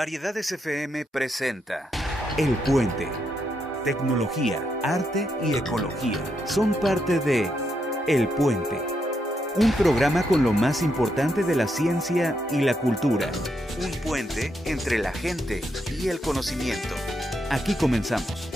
Variedades FM presenta El Puente. Tecnología, arte y ecología son parte de El Puente. Un programa con lo más importante de la ciencia y la cultura. Un puente entre la gente y el conocimiento. Aquí comenzamos.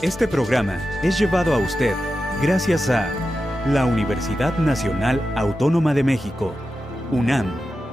Este programa es llevado a usted gracias a la Universidad Nacional Autónoma de México, UNAM,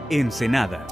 Ensenada.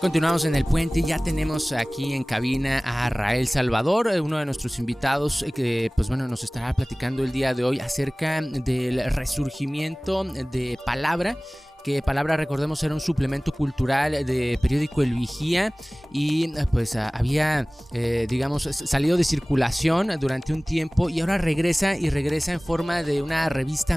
Continuamos en el puente, ya tenemos aquí en cabina a Rael Salvador, eh, uno de nuestros invitados eh, que pues bueno nos estará platicando el día de hoy acerca del resurgimiento de palabra que Palabra, recordemos, era un suplemento cultural de periódico El Vigía y pues había, eh, digamos, salido de circulación durante un tiempo y ahora regresa y regresa en forma de una revista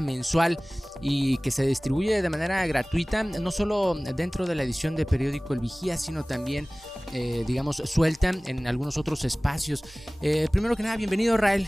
mensual y que se distribuye de manera gratuita, no solo dentro de la edición de periódico El Vigía, sino también, eh, digamos, suelta en algunos otros espacios. Eh, primero que nada, bienvenido, Rael.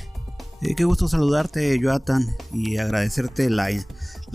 qué gusto saludarte, Joatan, y agradecerte la,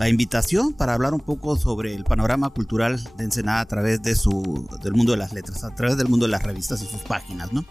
la invitación para hablar un poco sobre el panorama cultural de Ensenada a través de su, del mundo de las letras, a través del mundo de las revistas y sus páginas, ¿no?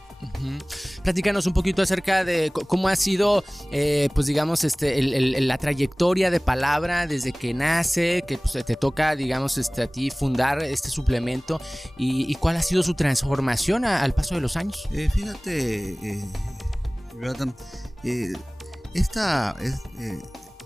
Platícanos un poquito acerca de cómo ha sido, eh, pues digamos, este, la trayectoria de Palabra desde que nace, que pues, te toca, digamos, este, a ti fundar este suplemento y, cuál ha sido su transformación al paso de los años. Eh, fíjate, eh, esta...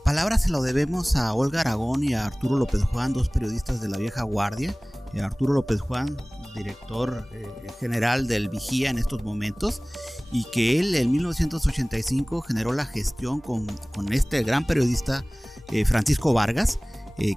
Palabra se lo debemos a Olga Aragón y a Arturo López Juan, dos periodistas de la vieja guardia. Eh, Arturo López Juan, director eh, general del Vigía en estos momentos, y que él en 1985 generó la gestión con, este gran periodista eh, Francisco Vargas,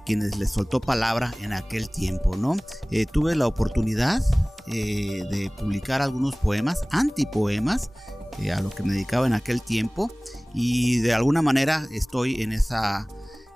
quienes le soltó palabra en aquel tiempo. ¿no? tuve la oportunidad de publicar algunos poemas, antipoemas, a lo que me dedicaba en aquel tiempo y de alguna manera estoy en esa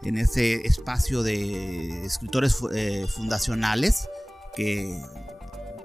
en ese espacio de escritores eh, fundacionales que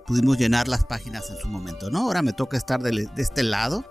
pudimos llenar las páginas en su momento, ¿no? Ahora me toca estar de, este lado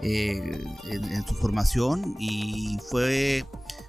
eh, en, su formación y fue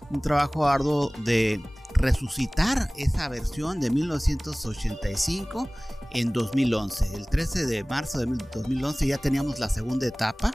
un trabajo arduo de resucitar esa versión de 1985 en 2011. El 13 de marzo de 2011 ya teníamos la segunda etapa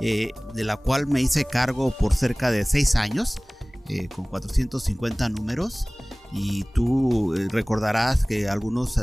eh, de la cual me hice cargo por cerca de seis años, eh, con 450 números. Y tú eh, recordarás que algunos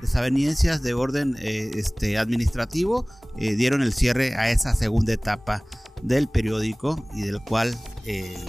desavenencias de orden este, administrativo dieron el cierre a esa segunda etapa del periódico y del cual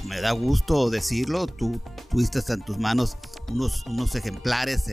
me da gusto decirlo. Tú tuviste en tus manos unos, unos ejemplares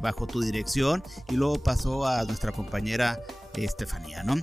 bajo tu dirección y luego pasó a nuestra compañera Estefanía, ¿no?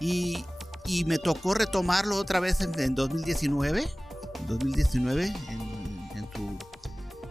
Y, y me tocó retomarlo otra vez en, 2019, 2019 en, en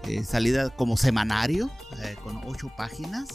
eh, salida como semanario eh, con ocho páginas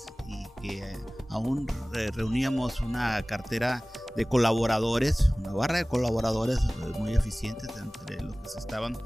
que eh, aún reuníamos una cartera de colaboradores, una barra de colaboradores muy eficientes entre los que estaban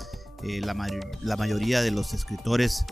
la, la mayoría de los escritores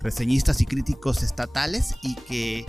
reseñistas y críticos estatales y que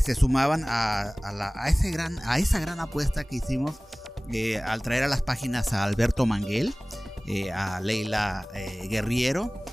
se sumaban a, a, gran, a esa gran apuesta que hicimos eh, al traer a las páginas a Alberto Manguel, eh, a Leila eh, Guerriero,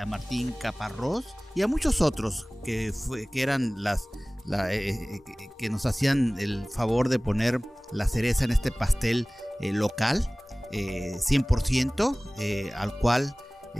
a Martín Caparrós y a muchos otros que eran las que nos hacían el favor de poner la cereza en este pastel local 100% al cual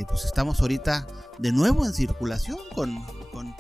pues estamos ahorita de nuevo en circulación con, con,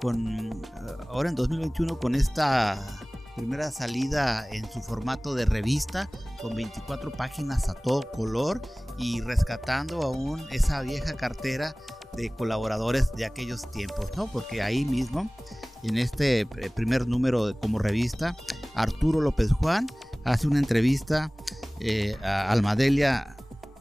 con ahora en 2021 con esta primera salida en su formato de revista con 24 páginas a todo color y rescatando aún esa vieja cartera de colaboradores de aquellos tiempos, ¿no? Porque ahí mismo, en este eh, primer número como revista, Arturo López Juan hace una entrevista eh, a Almadelia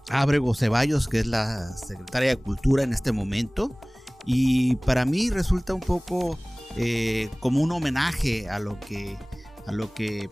Ábrego Ceballos, que es la secretaria de Cultura en este momento, y para mí resulta un poco eh, como un homenaje a lo que a lo que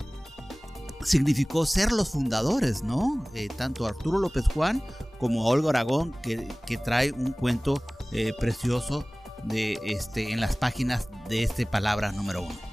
significó ser los fundadores, ¿no? Eh, tanto Arturo López Juan como Olga Aragón, que, trae un cuento eh, precioso de este, en las páginas de este palabra número uno.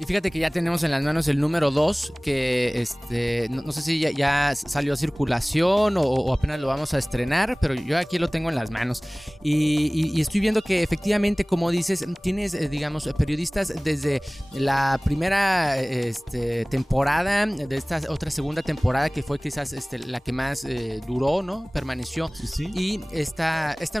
Y fíjate que ya tenemos en las manos el número 2, que este, no, sé si ya, salió a circulación o, apenas lo vamos a estrenar, pero yo aquí lo tengo en las manos. Y, estoy viendo que efectivamente, como dices, tienes, eh, digamos, periodistas desde la primera este, temporada, de esta otra segunda temporada, que fue quizás este, la que más eh, duró, ¿no? Permaneció. Y esta, esta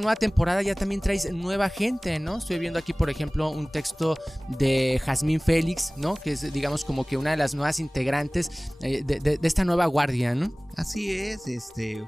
nueva temporada ya también traes nueva gente, ¿no? Estoy viendo aquí, por ejemplo, un texto de Jazmín Félix ¿no? Que es, digamos, como que una de las nuevas integrantes eh, de, esta nueva guardia, ¿no? Así es, este.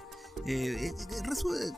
Eh, eh,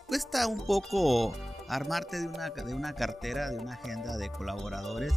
cuesta un poco armarte de una, de una cartera, de una agenda de colaboradores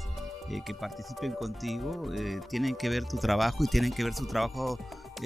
que participen contigo, tienen que ver tu trabajo y tienen que ver su trabajo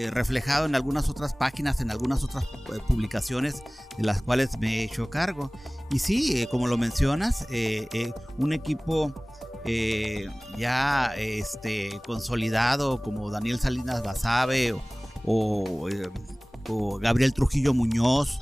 reflejado en algunas otras páginas, en algunas otras publicaciones de las cuales me he hecho cargo. Y sí, como lo mencionas, un equipo eh, ya este, consolidado como Daniel Salinas Basabe o, eh, Gabriel Trujillo Muñoz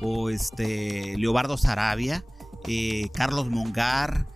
o este, Leobardo Sarabia, eh, Carlos Mongar,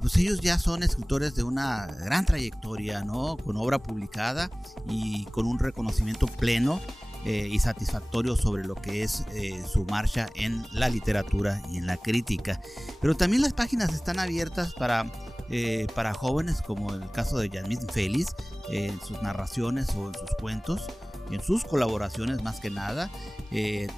pues ellos ya son escritores de una gran trayectoria, ¿no? Con obra publicada y con un reconocimiento pleno y satisfactorio sobre lo que es su marcha en la literatura y en la crítica. Pero también las páginas están abiertas para eh, para jóvenes, como el caso de Yasmin Félix, en sus narraciones o en sus cuentos, en sus colaboraciones más que nada, eh,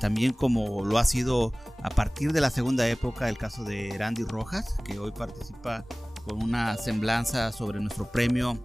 también como lo ha sido a partir de la segunda época el caso de Randy Rojas, que hoy participa con una semblanza sobre nuestro premio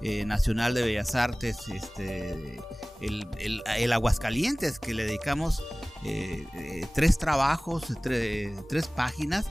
eh, nacional de bellas artes, este, el, el, Aguascalientes, que le dedicamos tres trabajos, tres páginas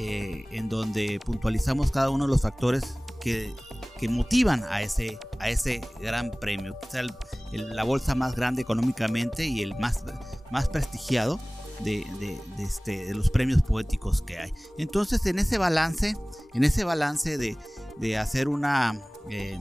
eh, en donde puntualizamos cada uno de los factores que, que motivan a ese, a ese gran premio, quizá la bolsa más grande económicamente y el más, más prestigiado de, este, de, los premios poéticos que hay. Entonces, en ese balance, en ese balance de, de hacer una, eh,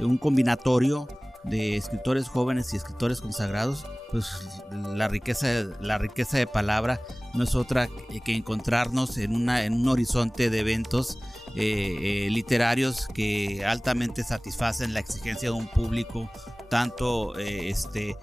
un combinatorio de escritores jóvenes y escritores consagrados, pues la riqueza, la riqueza de palabra no es otra que encontrarnos en, una, en un horizonte de eventos eh, eh, literarios que altamente satisfacen la exigencia de un público tanto eh, este,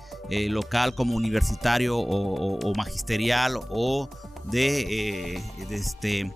local como universitario o, magisterial o de, de este,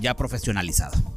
ya profesionalizado.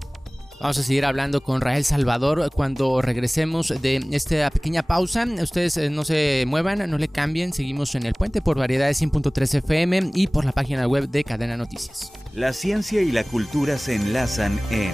Vamos a seguir hablando con Rael Salvador cuando regresemos de esta pequeña pausa. Ustedes eh, no se muevan, no le cambien. Seguimos en el puente por variedades 100.3 FM y por la página web de Cadena Noticias. La ciencia y la cultura se enlazan en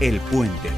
El Puente.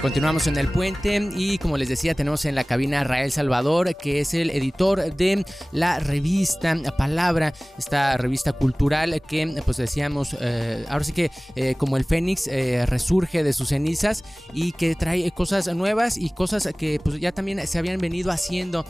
Continuamos en el puente y como les decía tenemos en la cabina a Rael Salvador que es el editor de la revista Palabra, esta revista cultural que pues decíamos eh, ahora sí que eh, como el Fénix eh, resurge de sus cenizas y que trae cosas nuevas y cosas que pues ya también se habían venido haciendo.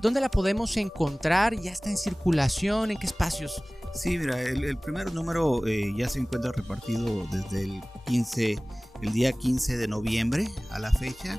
¿Dónde la podemos encontrar? ¿Ya está en circulación? ¿En qué espacios? Sí, mira, el, primer número ya se encuentra repartido desde el 15 el día 15 de noviembre a la fecha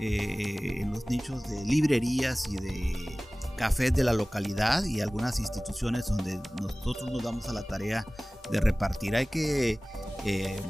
eh, en los nichos de librerías y de cafés de la localidad y algunas instituciones donde nosotros nos damos a la tarea de repartir. Hay que, eh,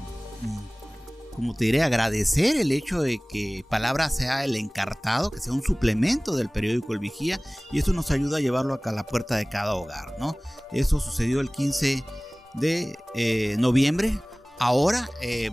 como te diré, agradecer el hecho de que Palabra sea el encartado, que sea un suplemento del periódico El Vigía y eso nos ayuda a llevarlo a la puerta de cada hogar. ¿no? Eso sucedió el 15 de eh, noviembre Ahora eh,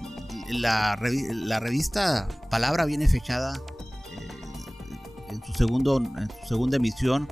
la, revista Palabra viene fechada eh, en, su segundo, en su segunda emisión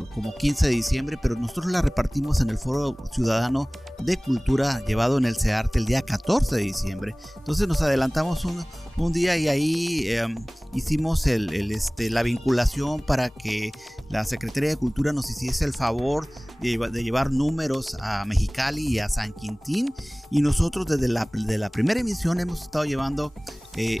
como 15 de diciembre, pero nosotros la repartimos en el Foro Ciudadano de Cultura llevado en el CEARTE el día 14 de diciembre. Entonces nos adelantamos un, día y ahí em, hicimos este, la vinculación para que la Secretaría de Cultura nos hiciese el favor de, llevar números a Mexicali y a San Quintín. Y nosotros desde la, de la primera emisión hemos estado llevando eh,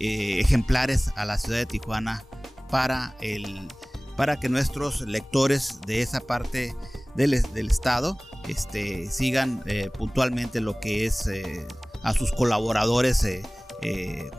eh, ejemplares a la ciudad de Tijuana para el para que nuestros lectores de esa parte del, estado este, sigan eh, puntualmente lo que es eh, a sus colaboradores eh,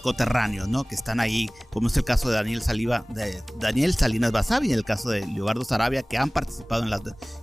coterráneos, ¿no? Que están ahí, como es el caso de Daniel Saliva, de Daniel Salinas Basavi, y el caso de Leobardo Sarabia, que han participado en, las,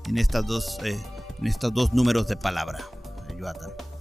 en, estas dos, en estos dos números de palabra,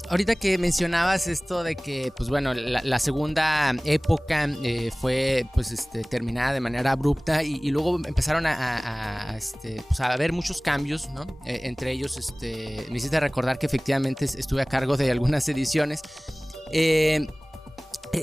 ahorita que mencionabas esto de que, pues bueno, la, segunda época eh, fue pues este, terminada de manera abrupta y, luego empezaron a, este, pues, a haber muchos cambios, ¿no? Eh, entre ellos, este, me hiciste recordar que efectivamente estuve a cargo de algunas ediciones. Eh,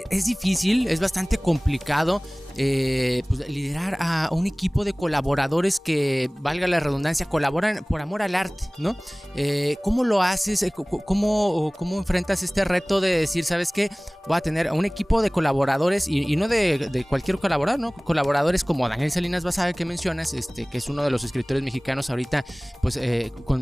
es difícil, es bastante complicado eh, pues, liderar a un equipo de colaboradores que, valga la redundancia, colaboran por amor al arte, ¿no? Eh, ¿Cómo lo haces? Eh, ¿Cómo, ¿Cómo enfrentas este reto de decir, sabes qué? Voy a tener un equipo de colaboradores y, no de, cualquier colaborador, ¿no? Colaboradores como Daniel Salinas Basabe que mencionas, este, que es uno de los escritores mexicanos ahorita, pues con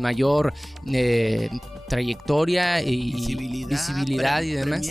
mayor trayectoria y visibilidad, y demás.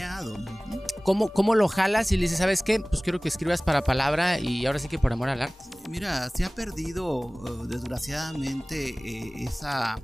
¿Cómo, ¿Cómo lo jalas y le dices, sabes qué? Pues quiero que escribas para palabra y ahora sí que por amor al arte. Mira, se ha perdido eh, desgraciadamente eh, esa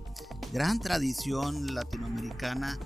gran tradición latinoamericana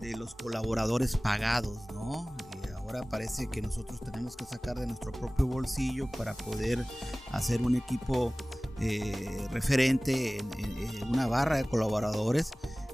de los colaboradores pagados, ¿no? ahora parece que nosotros tenemos que sacar de nuestro propio bolsillo para poder hacer un equipo eh, referente en, una barra de colaboradores.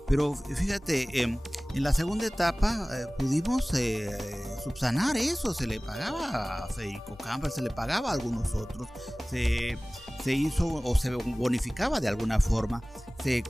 Pero fíjate, em, en la segunda etapa eh, pudimos eh, subsanar eso, se le pagaba a Federico Campbell, se le pagaba a algunos otros, se, hizo o se bonificaba de alguna forma.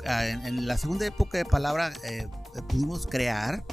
Ah, en, la segunda época de palabra eh, pudimos crear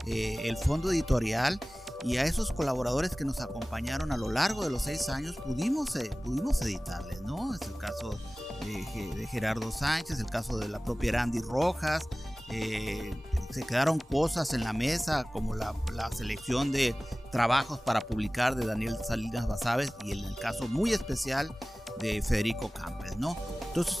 el fondo editorial y a esos colaboradores que nos acompañaron a lo largo de los seis años pudimos, pudimos editarles, ¿no? Es el caso de, Gerardo Sánchez, el caso de la propia Randy Rojas, eh, se quedaron cosas en la mesa como la, selección de trabajos para publicar de Daniel Salinas Basaves y en el caso muy especial de Federico Campbell, ¿no? Entonces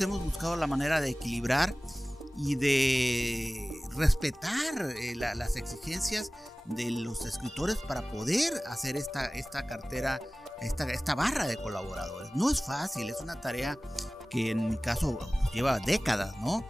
hemos buscado la manera de equilibrar y de respetar eh, las exigencias de los escritores para poder hacer esta, esta cartera, esta, esta barra de colaboradores. No es fácil, es una tarea que en mi caso lleva décadas, ¿no?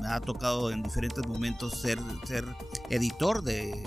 Me ha tocado en diferentes momentos ser, ser editor de,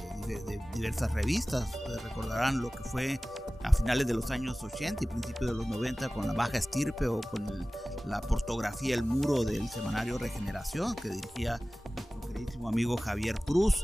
diversas revistas. recordarán lo que fue a finales de los años 80 y principios de los 90 con la baja estirpe o con la portografía El Muro del semanario Regeneración que dirigía nuestro queridísimo amigo Javier Cruz.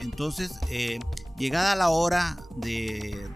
Entonces, eh, llegada la hora de,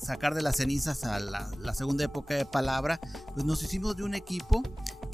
sacar de las cenizas a la, la, segunda época de palabra, pues nos hicimos de un equipo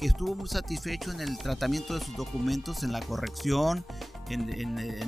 estuvo muy satisfecho en el tratamiento de sus documentos, en la corrección, en,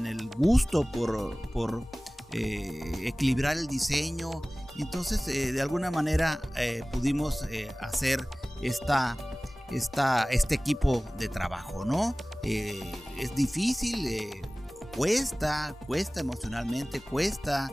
el gusto por, eh, equilibrar el diseño. Entonces, eh, de alguna manera eh, pudimos hacer esta, esta, este equipo de trabajo, ¿no? es difícil, cuesta, cuesta emocionalmente, cuesta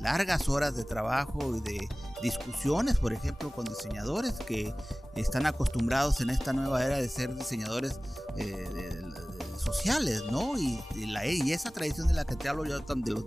largas horas de trabajo y de discusiones, por ejemplo, con diseñadores que están acostumbrados en esta nueva era de ser diseñadores eh, sociales, ¿no? Y, la, y esa tradición de la que te hablo yo, de los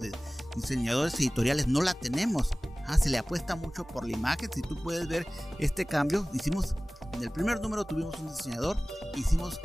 diseñadores editoriales, no la tenemos. Ah, se le apuesta mucho por la imagen. Si tú puedes ver este cambio, hicimos, en el primer número tuvimos un diseñador, hicimos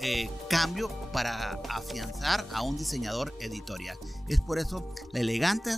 eh, cambio para afianzar a un diseñador editorial. Es por eso la elegante,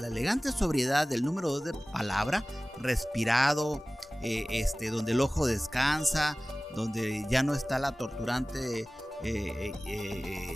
la elegante sobriedad del número 2 de palabra, respirado, eh, este, donde el ojo descansa, donde ya no está la torturante eh,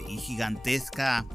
y gigantesca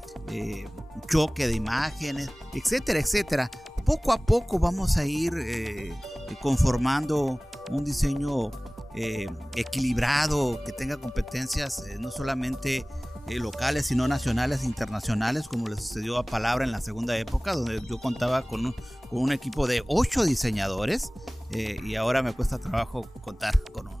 choque de imágenes, etcétera, etcétera. Poco a poco vamos a ir conformando un diseño eh, equilibrado, que tenga competencias eh, no solamente eh, locales, sino nacionales e internacionales, como le sucedió a Palabra en la segunda época, donde yo contaba con un, con un equipo de ocho diseñadores y ahora me cuesta trabajo contar con uno.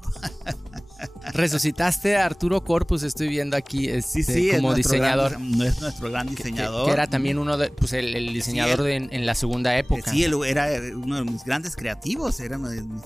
Resucitaste a Arturo Corpus, estoy viendo aquí este, como diseñador. no es nuestro gran diseñador. Que, era también uno de, pues el, diseñador en la segunda época. Sí, él era uno de mis grandes creativos, era uno de mis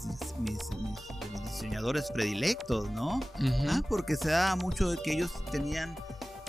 diseñadores predilectos, ¿no? Ah, porque se da mucho de que ellos tenían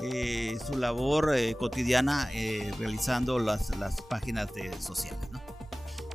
eh, su labor eh, cotidiana eh, realizando las, las páginas de sociales, ¿no?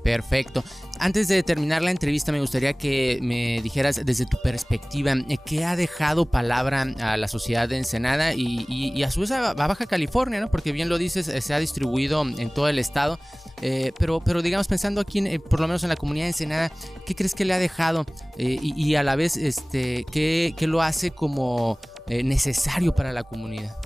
Perfecto. Antes de terminar la entrevista, me gustaría que me dijeras desde tu perspectiva eh, qué ha dejado palabra a la sociedad de Ensenada y, a su vez a, Baja California, ¿no? Porque bien lo dices, eh, se ha distribuido en todo el estado. Eh, pero, pero digamos, pensando aquí, por lo menos en la comunidad de Ensenada, ¿qué crees que le ha dejado? y, a la vez, este, ¿qué, lo hace como necesario para la comunidad?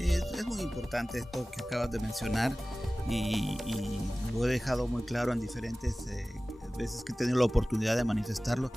Es, muy importante esto que acabas de mencionar y, lo he dejado muy claro en diferentes eh, veces que he tenido la oportunidad de manifestarlo.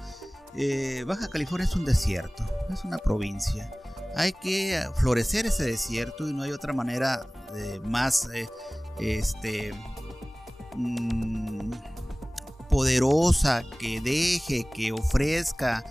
Eh, Baja California es un desierto, es una provincia. Hay que florecer ese desierto y no hay otra manera más eh, este, mm, poderosa que deje, que ofrezca,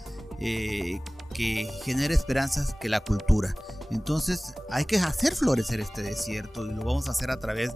que genere esperanzas que la cultura. Entonces hay que hacer florecer este desierto y lo vamos a hacer a través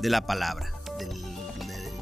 de la palabra, de,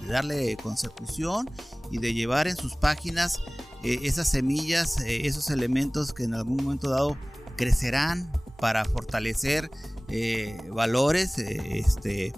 darle consecución y de llevar en sus páginas eh, esas semillas, eh, esos elementos que en algún momento dado crecerán para fortalecer eh, valores este,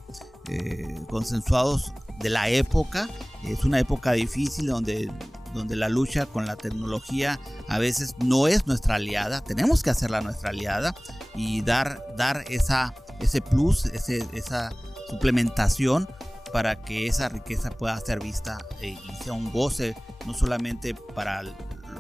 consensuados de la época. Es una época difícil donde donde la lucha con la tecnología a veces no es nuestra aliada, tenemos que hacerla nuestra aliada y dar, dar esa, ese plus, esa suplementación para que esa riqueza pueda ser vista eh, y sea un goce no solamente para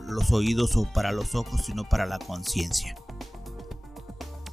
los oídos o para los ojos, sino para la conciencia.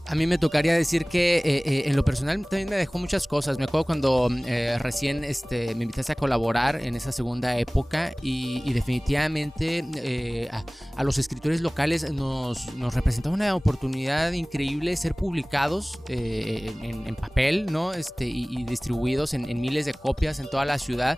A mí me tocaría decir que eh, eh, en lo personal también me dejó muchas cosas. Me acuerdo cuando eh, recién este, me invitaste a colaborar en esa segunda época y, definitivamente a, los escritores locales nos, nos representaba una oportunidad increíble ser publicados en, papel ¿no? este, y, distribuidos en, miles de copias en toda la ciudad.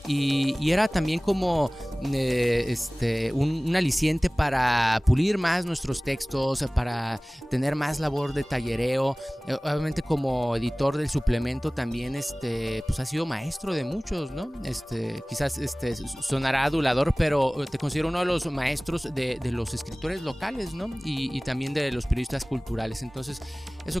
Y, era también como este, un, un aliciente para pulir más nuestros textos, para tener más labor de tallereo. Eh, obviamente como editor del suplemento también este, pues ha sido maestro de muchos, ¿no? Este, quizás este, sonará adulador, pero te considero uno de los maestros de, los escritores locales, ¿no? Y, también de los periodistas culturales. Entonces, eso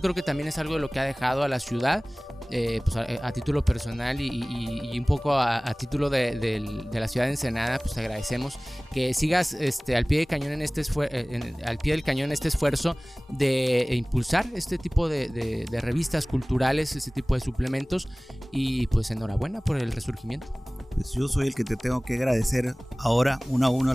creo que también es algo de lo que ha dejado a la ciudad, eh, pues a, título personal y, un poco a, título de, la ciudad de Ensenada, pues te agradecemos que sigas este, al pie del cañón en este eh, al pie del cañón este esfuerzo de impulsar este tipo de, revistas culturales, este tipo de suplementos y pues enhorabuena por el resurgimiento. Pues yo soy el que te tengo que agradecer ahora uno a uno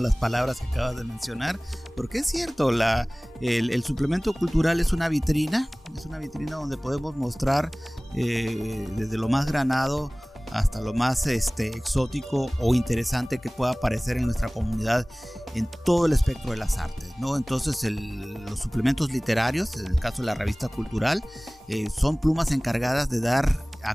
las palabras que acabas de mencionar, porque es cierto, la, el, suplemento cultural es una vitrina, es una vitrina donde podemos mostrar eh, desde lo más granado hasta lo más este, exótico o interesante que pueda aparecer en nuestra comunidad en todo el espectro de las artes. ¿no? Entonces los suplementos literarios, en el caso de la revista cultural, eh, son plumas encargadas de dar a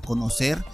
conocer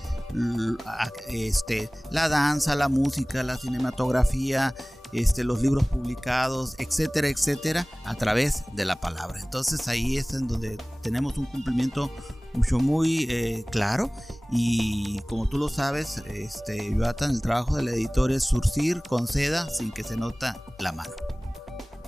este, la danza, la música, la cinematografía, este, los libros publicados, etcétera, etcétera, a través de la palabra. Entonces ahí es en donde tenemos un cumplimiento mucho muy eh, claro y como tú lo sabes, este, el trabajo del editor es surcir con seda sin que se nota la mano.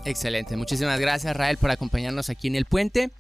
Excelente, muchísimas gracias Rael por acompañarnos aquí en el puente.